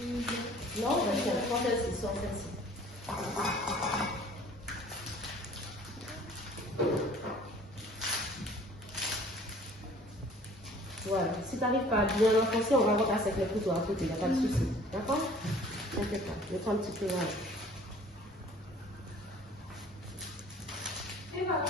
Non, je vais faire celle-ci, sur celle-ci. Voilà. Si tu n'arrives pas à bien enfoncer, on va repasser avec le couteau à côté, il n'y a pas de souci. D'accord? T'inquiète pas. Je prends un petit peu là. Et voilà.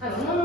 Alors,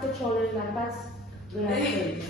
petrolün laktat graphique.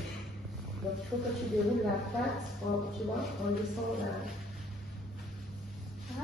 Donc il faut que tu déroules la pâte, en, tu vois, en laissant la. Ah.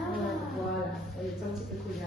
Voilà, elle est un petit peu coulée.